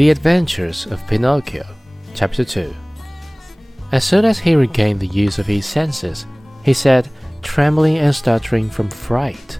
The Adventures of Pinocchio, Chapter 2. As soon as he regained the use of his senses, he said, trembling and stuttering from fright,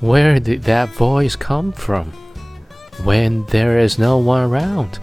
Where did that voice come from? When there is no one around?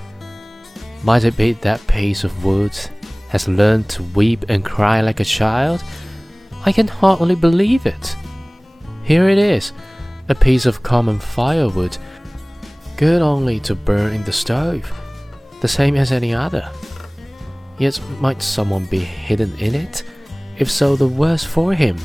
Might it be that piece of wood has learned to weep and cry like a child? I can hardly believe it. Here it is, a piece of common firewood, good only to burn in the stove, the same as any other. Yet might someone be hidden in it? If so, the worse for him.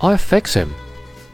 I'll fix him.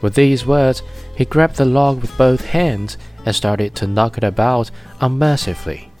With these words, he grabbed the log with both hands and started to knock it about unmercifully.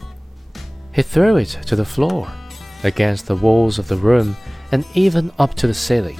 He threw it to the floor, against the walls of the room, and even up to the ceiling.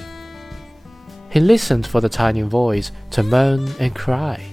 He listened for the tiny voice to moan and cry.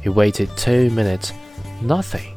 He waited two minutes, nothing.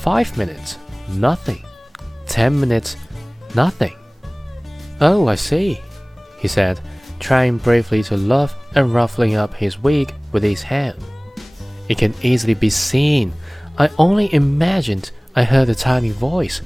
Five minutes, nothing. Ten minutes, nothing. Oh, I see, he said, trying bravely to laugh and ruffling up his wig with his hand. It can easily be seen. I only imagined I heard a tiny voice.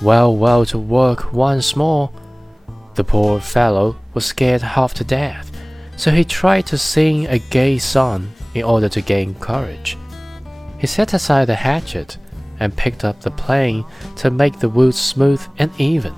Well, well, to work once more. The poor fellow was scared half to death, so he tried to sing a gay song in order to gain courage. He set aside the hatchet and picked up the plane to make the wood smooth and even.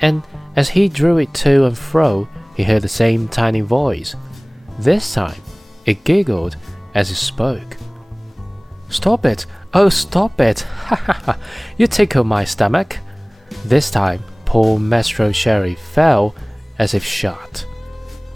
And as he drew it to and fro, he heard the same tiny voice. This time, it giggled as it spoke. Stop it! Oh, stop it! Ha ha ha! You tickle my stomach! This time, poor Maestro Cherry fell as if shot.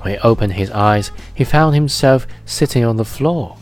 When he opened his eyes, he found himself sitting on the floor.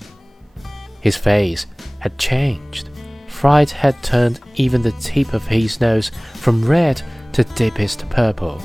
His face had changed. Fright had turned even the tip of his nose from red to deepest purple.